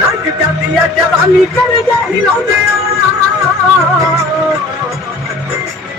ਲੰਘ ਜਾਂਦੀ ਆ ਜਵਾਨੀ ਕਰ ਗਏ ਹਿਲਾਉਂਦੇ ਆ।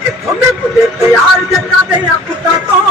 ਕਿਥੋਂ ਦੇ ਪੁੱਤੇ ਪਿਆਰ ਜੱਟਾਂ ਦੇ ਆ ਪੁੱਤਾਂ ਤੋਂ?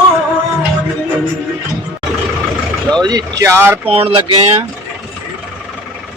ਲਓ ਜੀ, ਚਾਰ ਪਾਉਣ ਲੱਗੇ ਆ।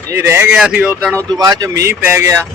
ਇਹ ਰਹਿ ਗਿਆ ਸੀ ਉਦੋਂ ਉਸ ਤੋਂ ਬਾਅਦ ਚ ਮੀਂਹ ਪੈ ਗਿਆ।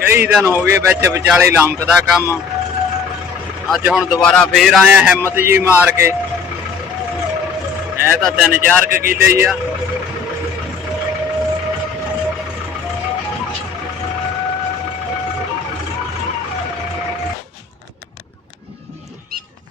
ਕਈ ਦਿਨ ਹੋ ਗਏ ਵਿੱਚ ਵਿਚਾਲੇ ਲੰਮਕਦਾ ਕੰਮ। ਅੱਜ ਹੁਣ ਦੁਬਾਰਾ ਫੇਰ ਆਇਆ ਹਿੰਮਤ ਜੀ ਮਾਰ ਕੇ। ਐ ਤਾਂ ਤਿੰਨ ਚਾਰ ਕੁ ਕਿੱਲੇ ਹੀ ਆ।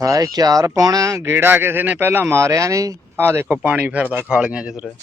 ਹਾਏ, ਚਾਰ ਪੌਣ, ਗੇੜਾ ਕਿਸੇ ਨੇ ਪਹਿਲਾਂ ਮਾਰਿਆ ਨਹੀਂ। ਆਹ ਦੇਖੋ ਪਾਣੀ ਫਿਰਦਾ ਖਾਲੀਆਂ ਚ ਤੁਰੇ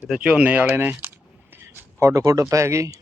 ਕਿਤੇ ਝੋਨੇ ਵਾਲੇ ਨੇ। ਖੁੱਡ ਖੁੱਡ ਪੈ ਗਈ।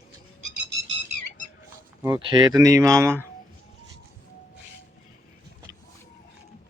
ਉਹ ਖੇਤ ਨੀਵਾਂ ਵਾ।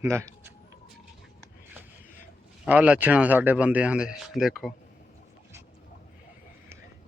ਲੈ। ਆਹ ਲੱਛਣ ਆ ਸਾਡੇ ਬੰਦਿਆਂ ਦੇ ਦੇਖੋ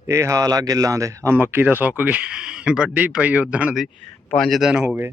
ਇਹ ਹਾਲ ਆ ਗਿੱਲਾਂ ਦੇ ਆ ਮੱਕੀ ਤਾਂ ਸੁੱਕ ਗਈ ਵੱਡੀ ਪਈ ਉਦਣ ਦੀ 5 ਦਿਨ ਹੋ ਗਏ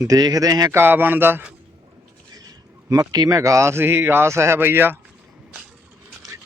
देखते हैं का बनता मक्की में घास ही घास है भैया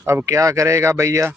अब क्या करेगा भैया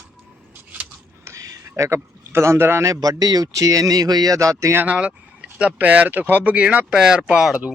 ਇੱਕ ਪਤੰਦਰਾਂ ਨੇ ਵੱਡੀ ਉੱਚੀ ਇੰਨੀ ਹੋਈ ਆ ਦਾਤੀਆਂ ਨਾਲ ਤਾਂ ਪੈਰ ਚ ਖੁੱਭ ਗਈ ਨਾ ਪੈਰ ਪਾੜ ਦੂ।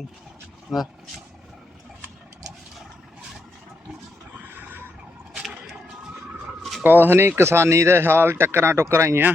ਕੁਛ ਨਹੀਂ ਕਿਸਾਨੀ ਦੇ ਹਾਲ ਟੱਕਰਾਂ ਟੁੱਕਰਾਂ ਹੀ ਆ।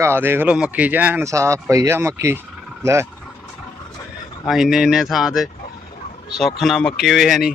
ਘਾਹ ਦੇਖ ਲਓ ਮੱਕੀ ਐਨ ਸਾਫ਼ ਪਈ ਆ ਮੱਕੀ। ਲੈ ਆ ਇੰਨੇ ਇੰਨੇ ਥਾਂ ਤੇ ਸੁੱਖ ਨਾਲ ਮੱਕੀ ਹੋਈ ਹੈ ਨਹੀਂ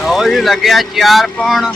ਲਓ ਜੀ ਲੱਗਿਆ ਚਾਰ ਪਾਉਣ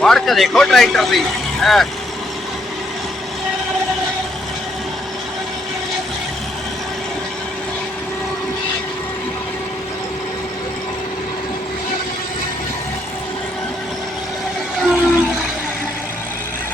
ਵੜ ਕੇ ਦੇਖੋ ਟਰੈਕਟਰ ਦੀ। ਐ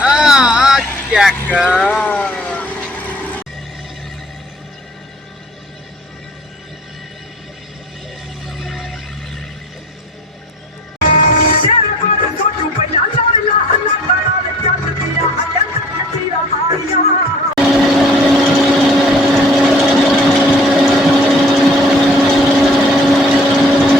ਆ ਚੱਕ।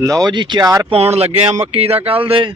ਲਓ ਜੀ, ਚਾਰ ਪਾਉਣ ਲੱਗੇ ਆ ਮੱਕੀ ਦਾ ਕੱਲ ਦੇ।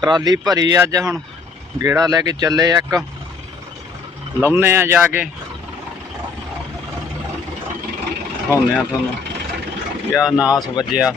ਟਰਾਲੀ ਭਰੀ ਅੱਜ ਹੁਣ, ਗੇੜਾ ਲੈ ਕੇ ਚੱਲੇ ਇੱਕ। ਲਾਉਨੇ ਆ ਜਾ ਕੇ। ਦਿਖਾਉਂਦੇ ਆ ਤੁਹਾਨੂੰ। ਕਿਆ ਨਾਸ ਵੱਜਿਆ।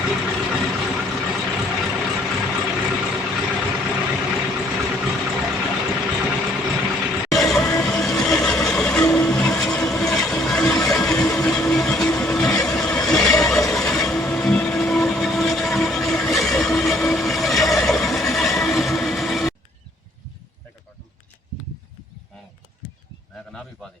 ਮੈਂ ਕਹਨਾ ਵੀ ਪਾ ਦੇ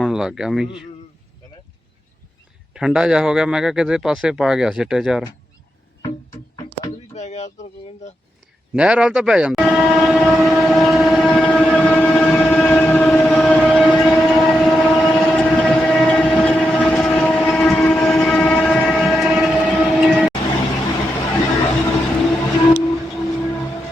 ਹੁਣ ਲੱਗ ਗਿਆ ਮੀਂਹ। ਠੰਡਾ ਜਾ ਹੋ ਗਿਆ ਮੈਂ ਕਿਹਾ ਕਿਤੇ ਪਾਸੇ ਪਾ ਗਿਆ ਸਿੱਟੇ ਚਾਰ। ਅੱਜ ਵੀ ਪੈ ਗਿਆ ਉਧਰ ਕੋਈ ਕਹਿੰਦਾ। ਨਹਿਰ ਵਾਲ ਤਾਂ ਪੈ ਜਾਂਦਾ।